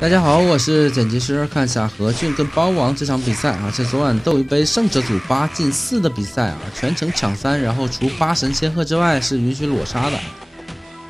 大家好，我是剪辑师。看一下何俊跟包王这场比赛啊，是昨晚斗鱼杯胜者组八进四的比赛啊，全程抢三，然后除八神仙鹤之外是允许裸杀的。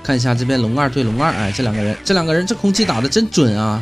看一下这边龙二对龙二，哎，这两个人，这两个人这空气打的真准啊，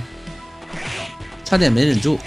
差点没忍住，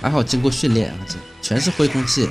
还好经过训练啊，这全是灰空气。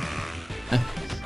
哎，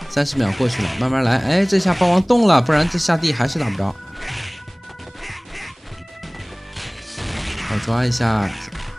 三十秒过去了，慢慢来。哎，这下包王动了，不然这下地还是打不着。抓一下，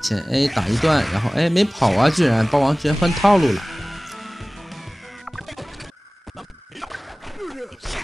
前 A 打一段，然后哎没跑啊，居然包王居然换套路了。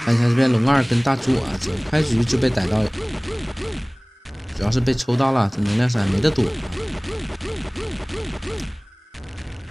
看一下这边龙二跟大猪啊，这开局就被逮到，主要是被抽到了，这能量闪没得躲。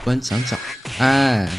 关墙角，哎，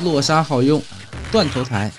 落沙好用，断头台，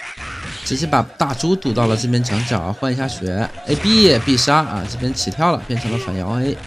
直接把大猪堵到了这边墙角，换一下血，A B 必杀啊，这边起跳了，变成了反摇 A。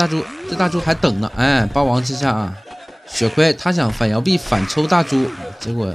大猪，这大猪还等呢，哎，霸王之下啊，血亏，他想反摇臂反抽大猪，结果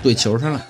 怼球上了，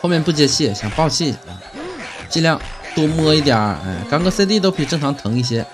后面不接气，想爆气，尽量多摸一点儿，哎，刚个 CD 都比正常疼一些，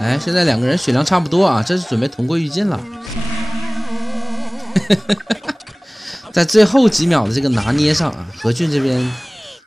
哎，现在两个人血量差不多啊，这是准备同归于尽了。在最后几秒的这个拿捏上啊，何俊这边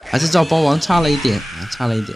还是照包王差了一点啊，差了一点。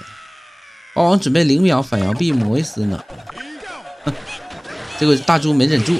包王准备零秒反摇臂魔一死呢，结果大猪没忍住。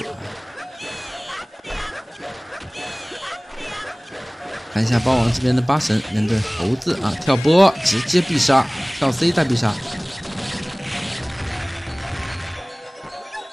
看一下包王这边的八神面对猴子啊，跳波直接必杀，跳 C 再必杀，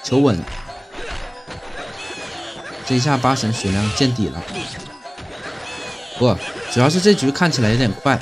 求稳。这一下八神血量见底了。不，主要是这局看起来有点快，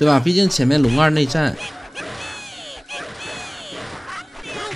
对吧？毕竟前面龙二内战，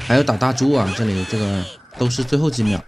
还有打大猪啊，这里这个都是最后几秒。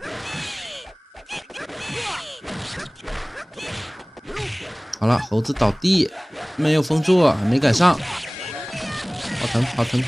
好了，猴子倒地，没有封住，没赶上，好疼，好疼，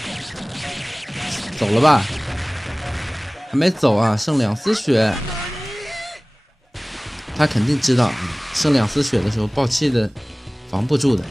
走了吧？还没走啊，剩两丝血。他肯定知道，剩两丝血的时候爆气的防不住的。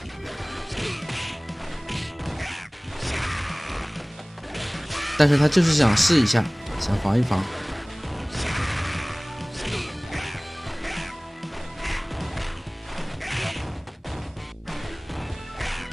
但是他就是想试一下，想防一防。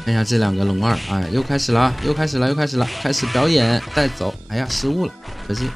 看一下这两个龙二，哎，又开始了，又开始了，又开始了，开始表演带走。哎呀，失误了，可惜。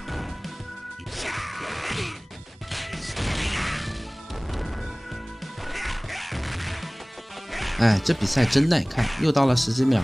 哎，这比赛真耐看！又到了十几秒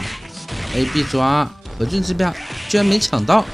，A B 抓何俊这边居然没抢到，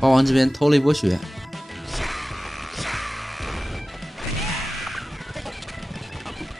包王这边偷了一波血，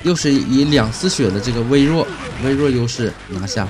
又是以两丝血的这个微弱微弱优势拿下。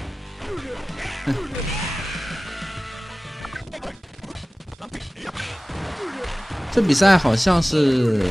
这比赛好像是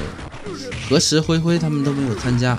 何时灰灰他们都没有参加。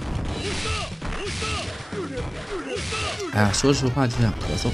哎呀，说实话就想咳嗽，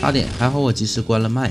差点，还好我及时关了麦。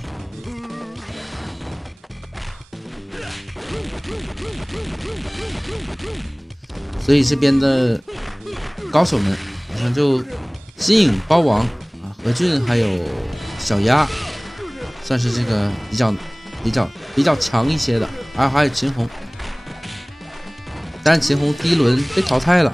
所以这边的高手们好像就新影包王啊，何俊还有小鸭，算是这个比较比较比较强一些的，还啊，还有秦红，但秦红第一轮被淘汰了。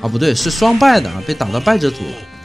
啊，不对，是双败的啊，被打到败者组。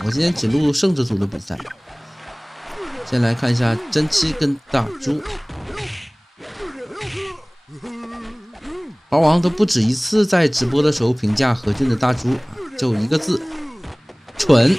我今天只录胜者组的比赛。先来看一下真七跟大猪，包王都不止一次在直播的时候评价何俊的大猪，就一个字，蠢。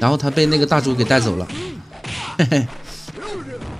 然后他被那个大猪给带走了。嘿嘿，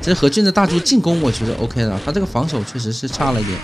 这何俊的大猪进攻我觉得 OK 了，他这个防守确实是差了一点，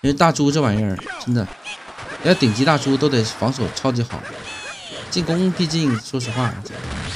因为大猪这玩意儿真的。要顶级大猪都得防守超级好，进攻毕竟说实话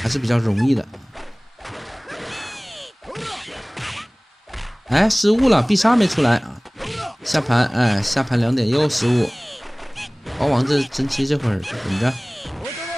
还是比较容易的。哎，失误了，必杀没出来啊！下盘，哎，下盘两点又失误。包王这真七这会儿怎么着？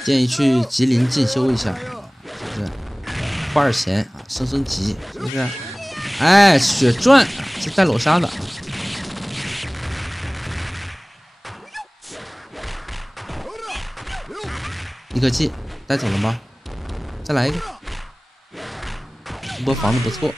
建议去吉林进修一下，是不是？花点钱啊，升升级，是不是？哎，血钻是带裸杀的。一颗气带走了吗？再来一个，这波防的不错，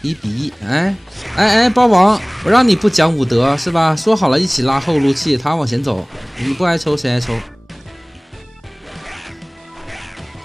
一比一。哎哎哎，包王，我让你不讲武德是吧？说好了一起拉后路气，他往前走，你不挨抽谁挨抽？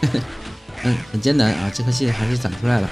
嗯，很艰难啊，这颗气还是攒出来了。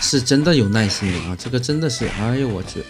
是真的有耐心啊！这个真的是，哎呦我去，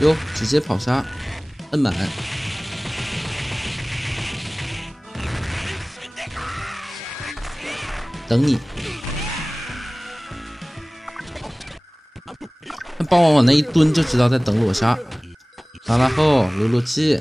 哟，直接跑杀，摁满，等你。那霸王往那一蹲就知道在等裸杀，拉拉后撸撸气，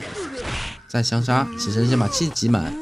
再相杀，起身先把气挤满，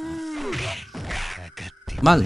慢了。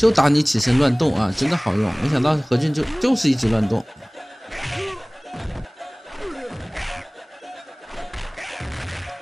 就打你起身乱动啊，真的好用！没想到何俊就就是一直乱动。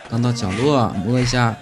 刚到角落摸一下，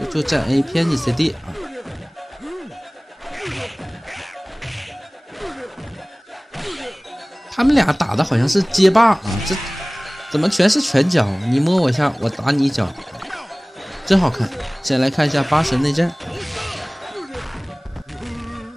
就就站 A 偏你 CD 啊。他们俩打的好像是街霸啊，这怎么全是拳脚？你摸我一下，我打你一脚，真好看。先来看一下八神内战。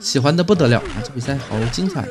喜欢的不得了啊！这比赛好精彩，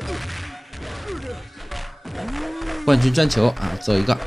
冠军转球啊，走一个，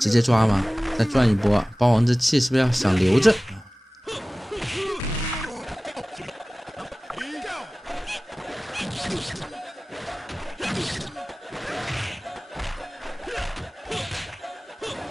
直接抓吗？再转一波，包王这气是不是要想留着？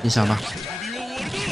你想吧。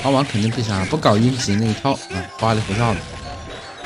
包王肯定必杀，不搞阴级那一套啊，花里胡哨的，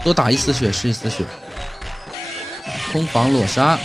多打一丝血是一丝血。空防裸杀啊，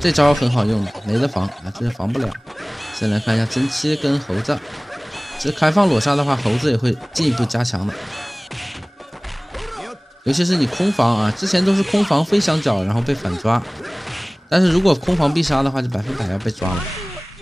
这招很好用的，没得防啊，这是防不了。先来看一下真七跟猴子，这开放裸杀的话，猴子也会进一步加强的。尤其是你空防啊，之前都是空防飞香角，然后被反抓，但是如果空防必杀的话，就百分百要被抓了，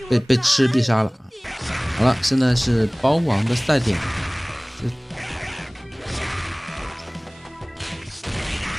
被被吃必杀了啊。好了，现在是包王的赛点，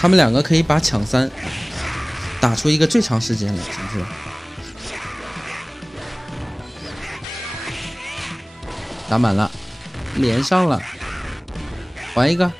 他们两个可以把抢三打出一个最长时间来，是不是？打满了，连上了，还一个，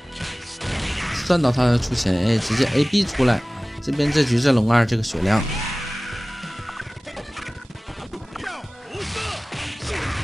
算到他出钱，哎，直接 A B 出来，这边这局这龙二这个血量。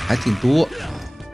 还挺多，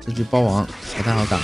这局包王不太好打。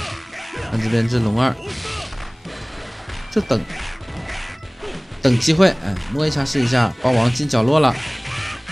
看这边这龙二，就等等机会，哎，摸一下试一下。包王进角落了，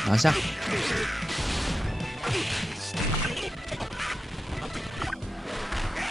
拿下。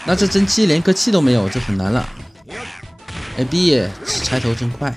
那这真气连个气都没有，就很难了。A B 拆头真快。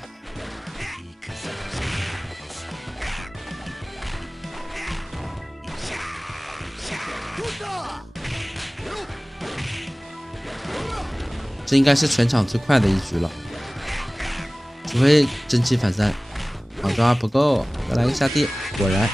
这应该是全场最快的一局了，除非真气反三，好抓不够，再来个下地，果然。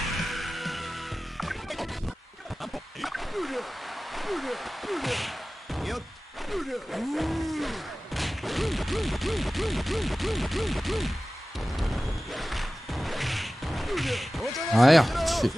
哎呀，去！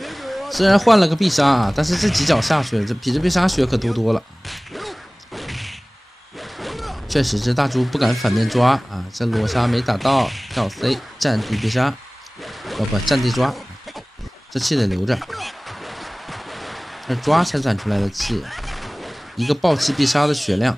虽然换了个必杀啊，但是这几脚下去，这比这必杀血可多多了。确实，这大猪不敢反面抓啊！这裸杀没打到，跳 C 战地必杀，哦不，战地抓，这气得留着。这抓才攒出来的气，一个暴气必杀的血量。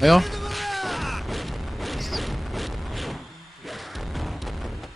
哎呦，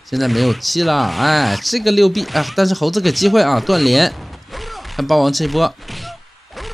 现在没有气了，哎，这个六 B 啊！但是猴子给机会啊，断连，看霸王这一波，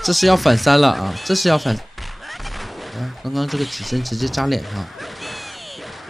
这是要反三了啊！这是要反。刚刚这个起身直接扎脸上，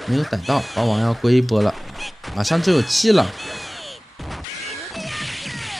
没有逮到，包王要归一波了，马上就有气了，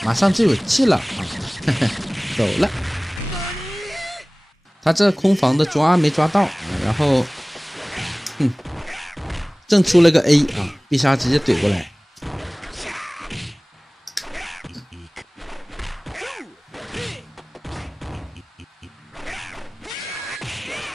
马上就有气了啊！嘿 嘿走了。他这空房的抓没抓到，然后，哼，正出了个 A 啊，必杀直接怼过来，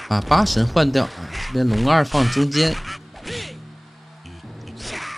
把八神换掉啊，这边龙二放中间，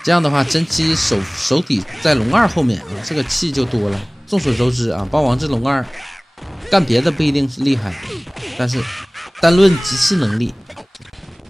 这样的话真七手手底在龙二后面啊，这个气就多了。众所周知啊，霸王这龙二干别的不一定是厉害。但是，单论集气能力，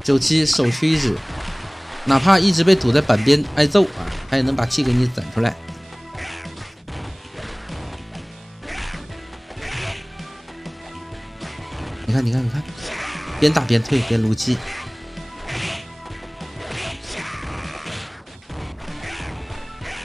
九七首屈一指，哪怕一直被堵在板边挨揍啊，他也能把气给你攒出来。你看，你看，你看，边打边退，边撸鸡。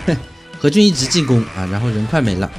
哼，何俊一直进攻啊，然后人快没了。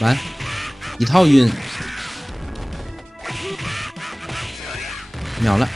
完，一套晕，秒了。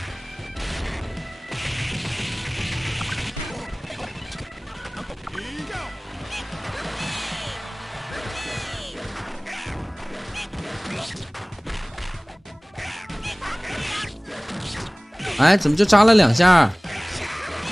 哎，怎么就扎了两下？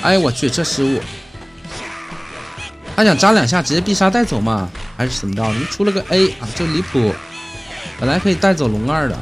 哎，我去，这失误。他想扎两下，直接必杀带走嘛？还是怎么着？你出了个 A 啊，就离谱！本来可以带走龙二的，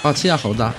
抱歉啊，猴子！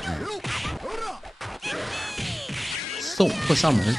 送破上门。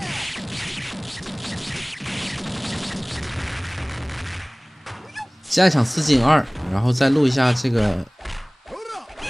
下一场四进二，然后再录一下这个。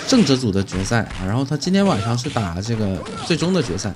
胜者组的决赛，然后他今天晚上是打这个最终的决赛。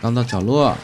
刚到角落，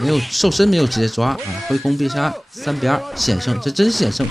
没有瘦身，没有直接抓啊，挥空必杀，三比二险胜，这真险胜。